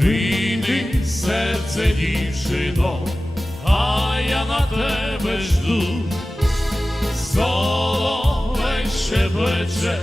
прийди, серце дівчино, а я на тебе жду. Соловей щебече,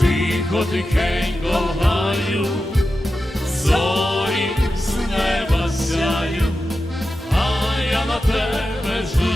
тихо, тихенько в гаю, зорі з неба сяють, а я на тебе жду.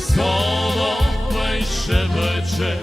Соловей щебече,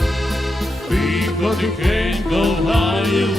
тихо, тихенько в гаю,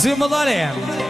cima da.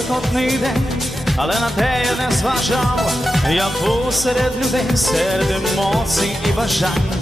Спекотний день, але на те я не зважав. Я був серед людей, серед емоцій і бажань.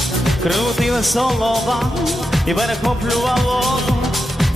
Крутий веселова і перехоплював воду.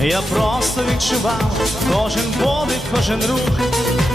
Я просто відчував кожен подих, кожен рух.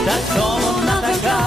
Так то така,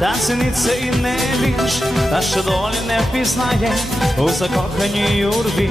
та синиця і не віч, та що долі не впізнає у закоханій юрбі.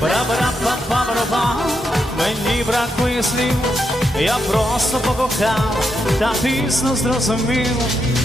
Бра-бра-па-па-бра-ба, мені бракує слів, я просто покохав, та пізно зрозумів.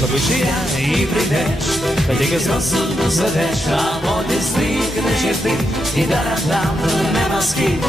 Поки я і прийдеш, та тільки з розуму зведеш, а води зникнеш і ти, і дарам нема схід.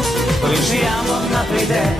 Коли ж я вона прийде,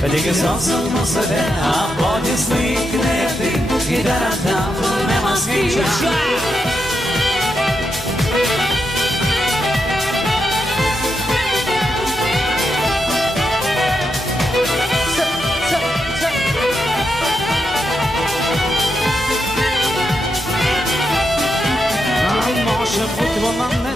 та тільки з розуму зведе, а води зникне ти, і дарам нема схід.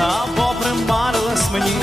Або примарилась мені,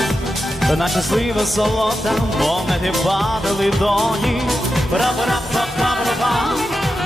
то наче сливе золота, монети падали до ніг. Пра-пра-па-па-па-па,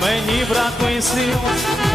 мені бракує слів,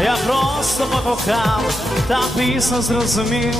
я просто покохав, та пісно зрозумів.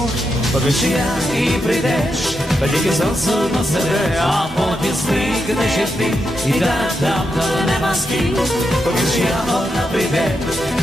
Поки ж я і прийдеш, тоді тільки на себе, а потім зникнеш і ти, і так давно нема скіл. Поки ж я вона прийде,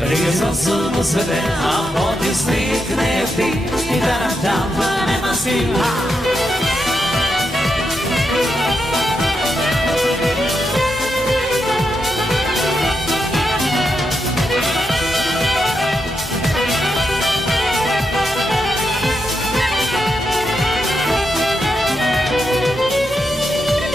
та тільки зрозумно себе, а потім зникне ти, і так давно нема скіл.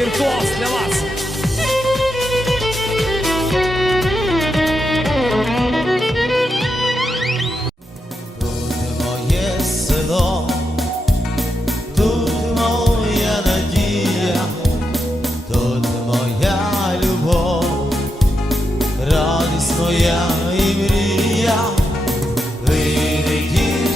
віртуоз для вас.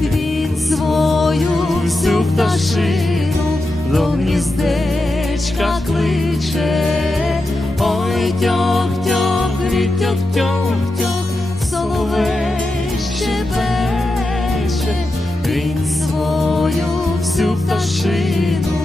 він свою всю пташину до гніздечка кличе, ой тьох тьох тьох тьох тьох соловейще пече, він свою всю пташину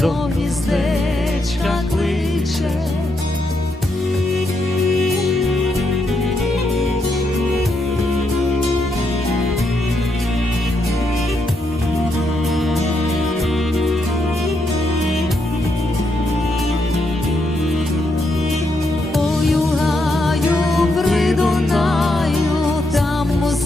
до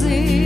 see.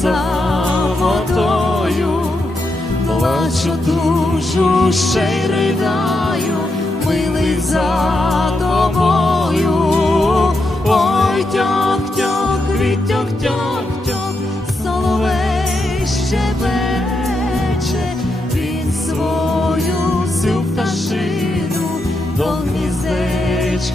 самотою, плачу душу ще й ридаю, милий за тобою.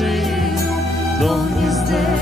спішив до гніздець.